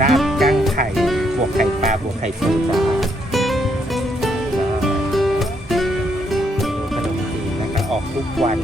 ราดกั้งไข่ บวกไข่ปลา บวกไข่ปูจ้าขนมจีนนะคะออกทุกวัน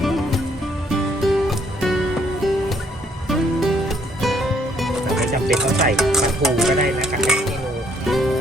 แต่ไม่จำเป็นต้องใส่ปลาทูก็ได้นะคะในเมนู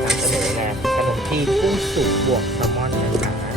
นำเสนอนะขนมจีนกุ้งสุกบวกแซลมอนนะคะ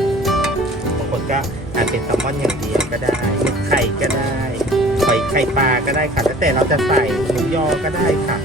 บางคนก็ทานเป็นแซลมอนอย่างเดียวก็ได้ไข่ก็ได้หอยไข่ปลาก็ได้ค่ะแล้วแต่เราจะใส่หมูยอก็ได้ค่ะ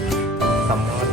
ซลมอน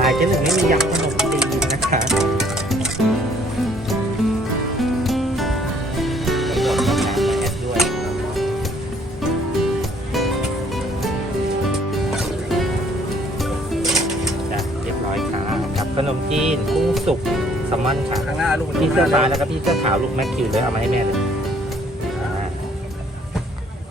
ลายเจ๊หนึ่งไม่มียำขนมจีนนะคะทั้งหมดนะคะมาแอดด้วยจ้ะเรียบร้อยค่ะกับขนมจีนกุ้งสุกแซลมอนค่ะข้างหน้าลูกพี่เสื้อฟ้าแล้วก็พี่เสื้อขาวลูกแม็กคิวเลยเอามาให้แม่เลย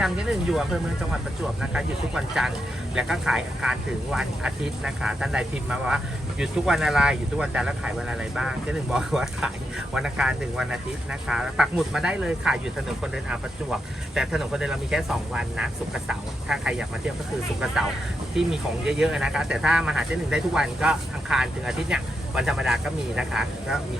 ยำเจ๊หนึ่งอยู่อำเภอเมืองจังหวัดประจวบนะคะอยู่ทุกวันจันทร์และก็ขายอังคารถึงวันอาทิตย์นะคะท่านใดพิมพ์มาว่าหยุดทุกวันอะไรหยุดทุกวันจันทร์แล้วขายวันอะไรบ้างเจ๊หนึ่งบอกว่าขายวันอังคารถึงวันอาทิตย์นะคะปักหมุดมาได้เลยค่ะอยู่ถนนคนเดินอาประจวบ แต่ถนนคนเดินเรามีแค่ 2 วันนะศุกร์เสาร์ถ้าใครอยากมาเที่ยวก็คือศุกร์เสาร์ที่มีของเยอะๆนะคะ แต่ถ้ามาหาเจ๊หนึ่งได้ทุกวันก็อังคารถึงอาทิตย์เนี่ยวันธรรมดาก็มีนะคะก็มี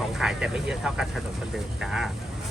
ของขายแต่ไม่เยอะเท่ากับถนนคนเดินจ้า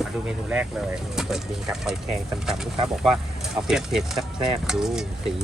มาดูเมนูแรกเลยเปิดดินกับหอยแครงจำๆลูกค้าบอกว่าเอาเผ็ดเผ็ดแซ่บๆดูสี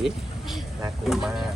น่ากลัวมาก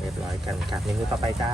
เรียบร้อยกันครับเมนูต่อไปจ้า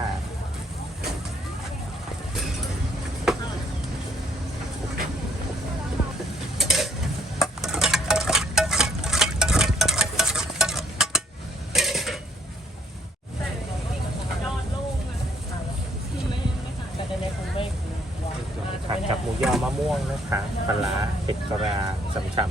ผัดกับหมูยอมะม่วงนะคะปลาร้าเป็ดกระราฉ่ำ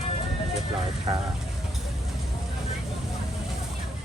ๆเรียบร้อยค่ะ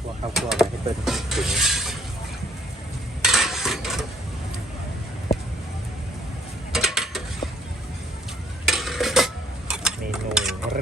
พวกข้าวคั่วไว้ให้เปิดถึงเมนู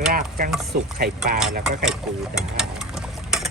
ราบกั้งสุกไข่ปลาแล้วก็ไข่ปูจ้า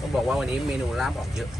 ต้องบอกว่าวันนี้เมนูลาบออกเยอะ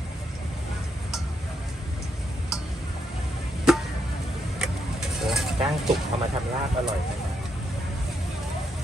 โอ้กั้งสุกเอามาทำลาบอร่อยนะ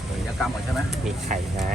เหมือนยากรรมหมดใช่ไหมมีไข่นะ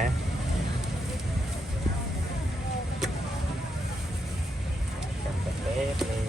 จำเป็นเล็กนึง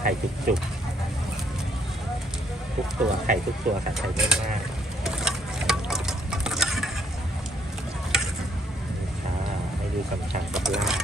ไข่จุกๆ ทุกตัวไข่ทุกตัวค่ะไข่เยอะมากนี่ค่ะให้ดูกำชังกับลาบ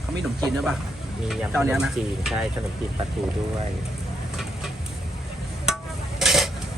เขามีขนมจีนด้วยป่ะ มียำขเจ้าเนี้นยมนะ จีนใช่ขนมจีนปลาทูด้วย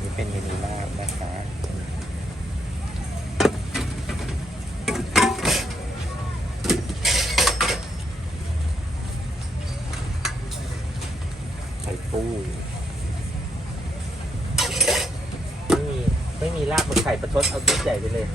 นี่เป็นเมนูลาบนะคะ ไข่ปูไม่มีไม่มีลาบมันไข่ประชดเอาตุ๊กใหญ่ไปเลย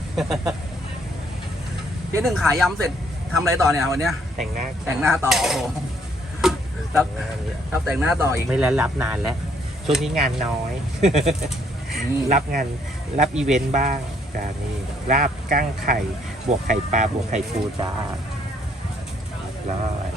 เจ๊หนึ่งขายยำเสร็จทำอะไรต่อเนี่ยวันเนี้ย แต่งหน้าแต่งหน้าต่อโอ้โหแต่งหน้าเนี่ยรับแต่งหน้าต่ออีกไม่แล้วรับนานแล้ว ช่วงนี้งานน้อย นี่รับงานรับอีเวนต์บ้างจ้านี่ลาบกั้งไข่ บวกไข่ปลาบวกไข่ปูจ้าร้อย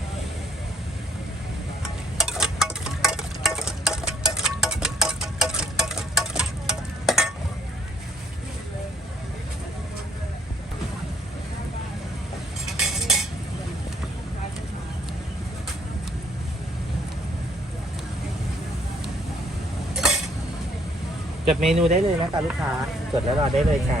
จดเมนูได้เลยนะคะลูกค้าจดแล้วรอได้เลยค่ะ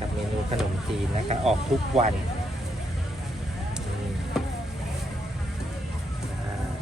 กับเมนูขนมจีนนะคะ ออกทุกวัน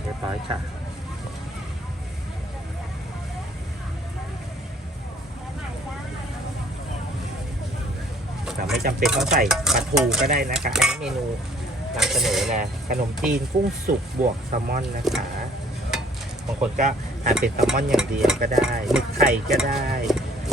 เรียบร้อยค่ะแต่ไม่จำเป็นต้องใส่ปลาทูก็ได้นะคะ อันนี้เมนูนำเสนอแหละขนมจีนกุ้งสุกบวกแซลมอนนะคะ บางคนก็ทานเป็นแซลมอนอย่างเดียวก็ได้หมึกไข่ก็ได้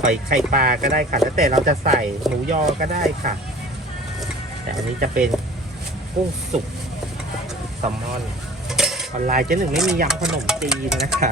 หอยไข่ปลาก็ได้ค่ะ แล้วแต่เราจะใส่หมูยอก็ได้ค่ะ แต่อันนี้จะเป็นกุ้งสุกแซลมอนออนไลน์เจ๊หนึ่งไม่มียำขนมจีนนะคะ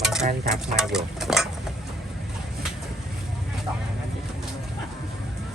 บางท่านทักมาอยู่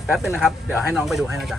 แป๊บนึงนะครับ เดี๋ยวให้น้องไปดูให้นะจ๊ะ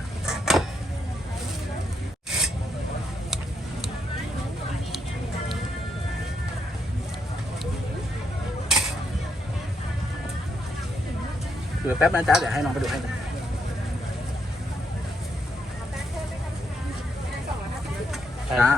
เดี๋ยวแป๊บนะจ๊ะเดี๋ยวให้น้องไปดูให้นะจ้า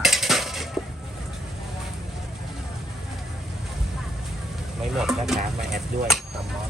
ไม่หมดนะคะมาแอดด้วยแซลมอน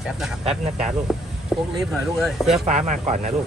แป๊บนะครับแป๊บนะจ๊ะลูกพวกรีบหน่อยลูกเอ้ยเสื้อฟ้ามาก่อนนะลูก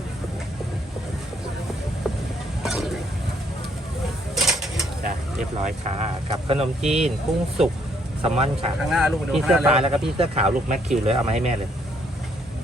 จ้ะเรียบร้อยค่ะ กับขนมจีนกุ้งสุกแซลมอนค่ะข้างหน้าลูกมาดูพี่ข้างเสื้อหฟ้าน้าแล้วก็พี่เสื้อขาวลูกแม็กคิวเลยเอามาให้แม่เลย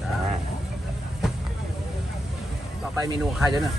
จ้าอ่าต่อไปเมนูของใครเดี๋ยวหนึ่ง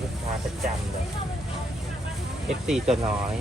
ลูกค้าประจำเลย FC ตัวน้อย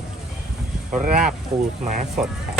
ราบปูม้าสดค่ะ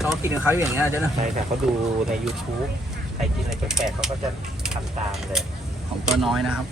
เขากินกับเขาอยู่อย่างเงี้ยเดี๋ยวหนึ่งใช่ค่ะเขาดูใน YouTube ใครกินอะไรแปลกๆเขาก็จะทำตามเลย ของตัวน้อยนะครับ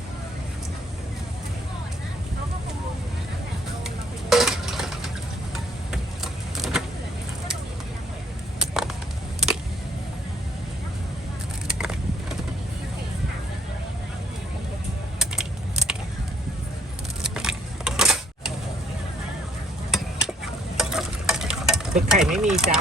ตึกไข่ไม่มีจ้า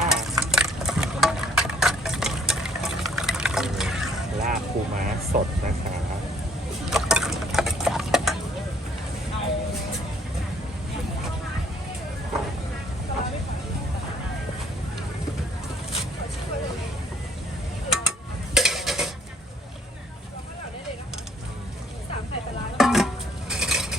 ลาบปูม้าสดนะคะ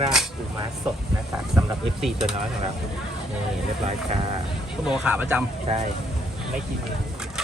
ราบปูม้าสดนะคะ สำหรับ FC ตัวน้อยของเรานี่เรียบร้อยค่ะคุณโบขาประจใช่ ไม่กิน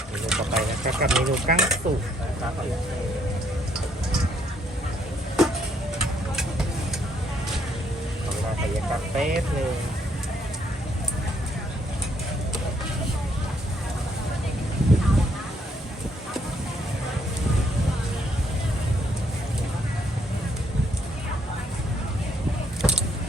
เมนูต่อไปนะคะกับเมนูกั้งสุกนะครับของเราใส่ยากาเป๊บหนึ่ง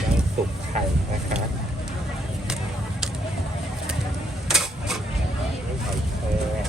กั้งสุกไข่นะคะนี่หอยแครง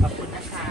ขอบคุณนะคะ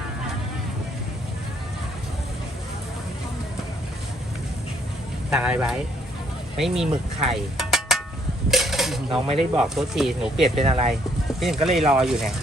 สั่งอะไรไว้ ไม่มีหมึกไข่ น้องไม่ได้บอกตัวทีหนูเปลี่ยนเป็นอะไร พี่หนึ่งก็เลยรออยู่เนี่ย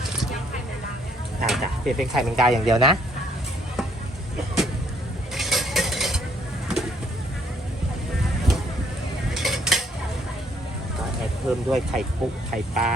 อ่าจ้ะเปลี่ยนเป็นไข่แมงดาอย่างเดียวนะก็แอดเพิ่มด้วยไข่ปุ๊ไข่ปลา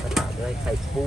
ก็ต่อด้วยไข่ปู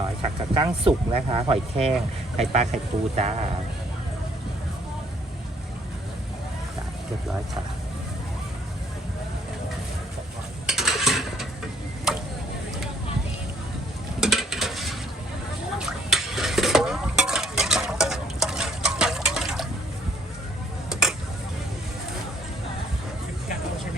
ร้อยค่ะกับกั้งสุกนะคะ หอยแครงไข่ปลาไข่ปูจ้าจ้ะเรียบร้อยค่ะ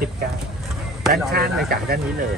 สิบเก้าด้านข้างเลยจากด้านนี้เลย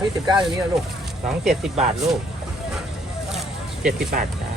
พี่สิบเก้าอย่างนี้นะลูกน้องเจ็ดสิบบาทลูกเจ็ดสิบบาทจ้า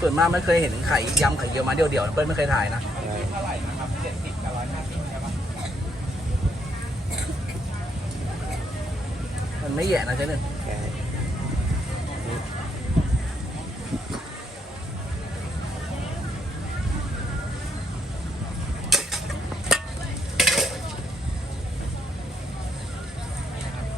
ส่วนมากไม่เคยเห็นไข่ยำไข่เกี๊ยวมาเดียวๆนะเปิ้ลไม่เคยถ่ายนะเท่าไหร่นะครับเจ็ดสิบกับร้อยห้าสิบใช่ปะมันไม่แย่นะเจ๊หนึ่งใช่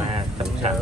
มาสำชัน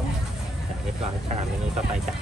เรียบร้อยค่ะเมนูต่อไปจ้ะ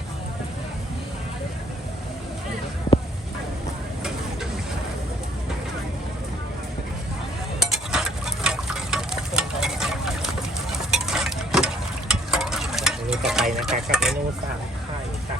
เมนูต่อไปนะคะกับเมนูสามไข่ค่ะ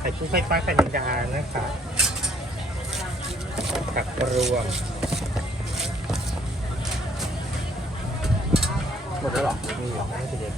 ไข่กุ้งไข่ปลาไข่แมงดานะคะกับรวมหมดแล้วหรอนี่น่าจะเด็ด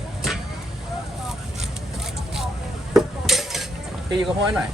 ตีก็พ่อให้หน่อย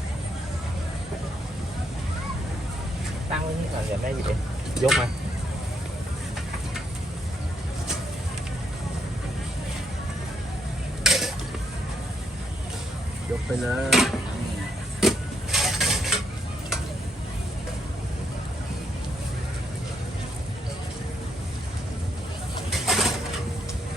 ตั้งไว้นี่ก่อนเดี๋ยวแม่หยิบเองยกมาไปเลย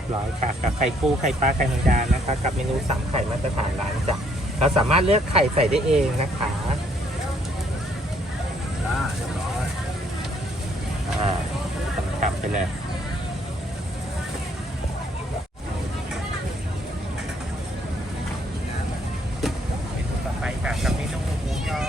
ยบร้อยค่ะ กับไข่ปูไข่ปลาไข่แมงดานะคะ กับเมนูสามไข่มาตรฐานร้านจ้ะเราสามารถเลือกไข่ใส่ได้เองนะคะ อ่าเรียบร้อย อ่าสำคัญไปเลย เมนูต่อไปค่ะกับเมนูหมูยอ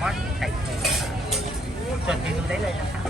มอดไข่ปูค่ะส่วนเมนูได้เลยนะคะ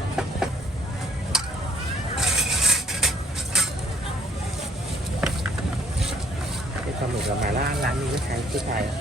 เป็นปลาหมึกกับหมาล่าร้านนี้ไม่ใช้ผู้ชายอะ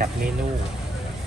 กับเมนู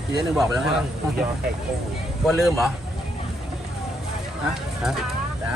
ทีนี้หนึ่ งบอกไปแล้วข้าใช่วไหมหมูยอไข่ปูว่าลืมเหรอฮะฮะจ้า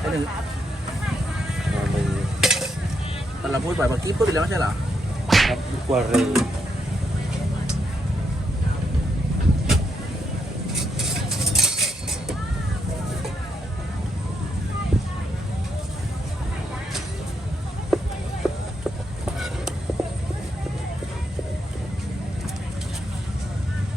เจ๊หนึ่งหัวมือตอนเราพูดไปเมื่อกี้พูดไปแล้วไม่ใช่เหรอครับกัวเรือ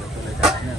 ยกไปเลยจ้าเนี่ย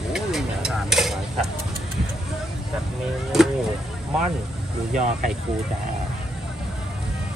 โอ้ยเหนือทานร้านค่ะกับเมนูม่อนหมู ยอไข่ปูจ้า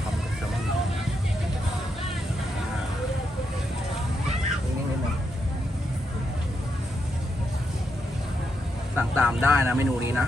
ทำแซลมอนอ่านิ่งๆนิดนึงสั่งตามได้นะเมนูนี้นะ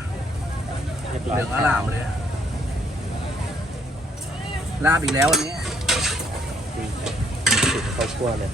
เรียบเหร้อยลืองอร่ามเลย ลาบอีกแล้ววันนี้ดีครับสุดข้าวคั่วเลย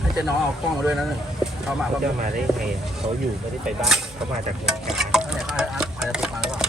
ให้เจ๊น้องเอา กล้องมาด้วยนะหนึ่งเขามาเขาเขาจะมาได้ไงอะเขาอยู่ไม่ได้ไปบ้านเขามาจากเมืองกาญเขาเนี่ยเขาอาจจะอาจจะติดมาหรือเปล่า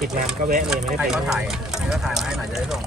ปิดงานก็แวะเลยไม่ได้ใครไปก็ถ่ายใครก็ถ่ายมาให้หน่อยจะได้ส่ง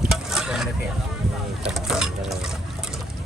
ลงในเพจนี่สำคัญเลย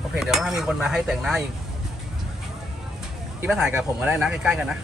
โอเคเดี๋ยวถ้ามีคนมาให้แต่งหน้าอีกที่มาถ่ายกับผมก็ได้นะใกล้ๆกันนะ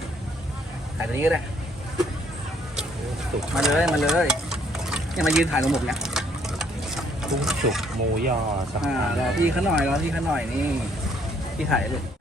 ถ่ายตรงนี้ก็ได้สุกมาเลยมาเลยเนี่ยมายืนถ่ายตรงผมเนี่ยกุ้งสุกหมูยอสำอ่าคัญรอพี่เขาหน่อยรอพี่เขาหน่อยนี่พี่ถ่ายลูกอืม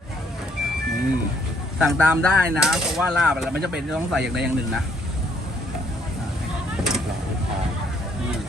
สั่งตามได้นะ เพราะว่าลาบอะไรมันจะเป็นต้องใส่อย่างใดอย่างหนึ่งนะเรียบร้อยค่ะอืม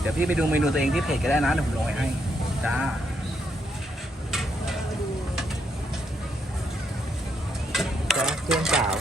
เดี๋ยวพี่ไปดูเมนูตัวเองที่เพจก็ได้นะเดี๋ยวผมลงไว้ให้ จ้าเครื่องเปล่าว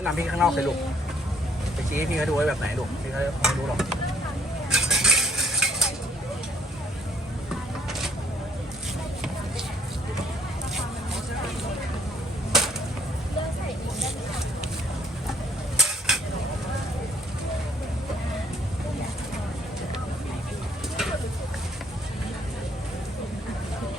นะนำพี่ข้างนอกเลยลูกไปชี้ให้พี่เขาดูไว้แบบไหนลูกพี่เขาไม่รู้หรอก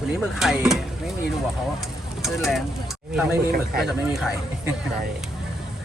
วันนี้หมึกไข่ไม่มีดูบอกเขาว่าขึ้นแรง ถ้าไม่มีหมึ กก็จะไม่มีไข่ได้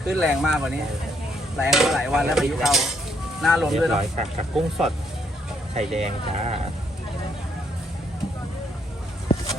ขึ้นแรงมากกว่านี้ แรงมาหลายวันแล้วพายุเข้าหน้าลมเรีด้วยยบร้เนาะอยค่ะกับกุ้งสดไข่แดงจ้า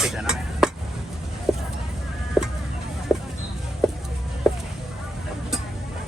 ปิดแล้วนะแม่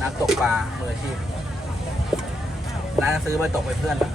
นักตกปลามืออาชีพน้าซื้อไปตกไปเพื่อนแล้ว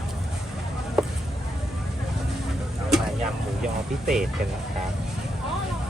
มายำหมูยอพิเศษกันนะครับ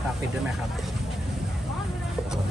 ฝากปิดด้วยไหมครับ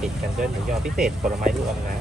ปิดกันด้วยหมูยอพิเศษผลไม้รวมนะ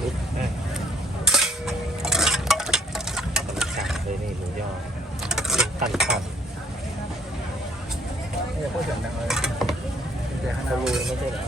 อุ๊ยอะกัดเลยนี่หมูยอตันตันไม่ได้พูดเสียงดังเลยเดี๋ยวข้างหเขาน้ารู้ไม่ใช่หรอ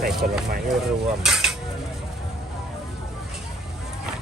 ใส่ผลไม้รวม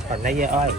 ก่อนได้เยอะอ้อย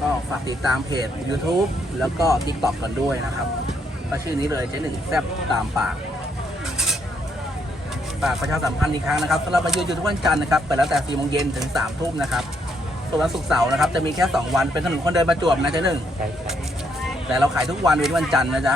ก็ ฝากติดตามเพจ YouTube แล้วก็ TikTok กันด้วยนะครับก็ชื่อนี้เลยเจ๊หนึ่งแซบตามปากฝากประชาสัมพันธ์อีกครั้งนะครับสำหรับมายืนอยู่ทุกวันจันทร์นะครับเปิดแล้วแต่4โมงเย็นถึง3ทุ่มนะครับส่วนวันศุกร์เสาร์นะครับ จะมีแค่ 2 วันเป็นถนนคนเดินประจวบนะเจ๊หนึ่งใช่ใช่แต่เราขายทุกวันเว้นวันจันทร์นะจ๊ะ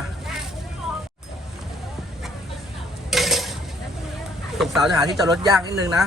ศุกร์เสาร์จะหาที่จอดรถยากนิดนึงนะ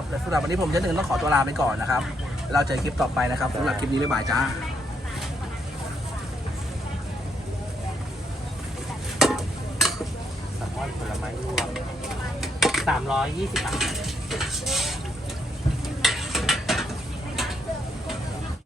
ครับและสำหรับวันนี้ผมเจะหนึ่งต้องขอตัวลาไปก่อนนะครับ เราเจอคลิปต่อไปนะครับสำหรับคลิปนี้บ๊ายบายจ้าแซลมอนผลไม้รวมสามร้อยยี่สิบบาท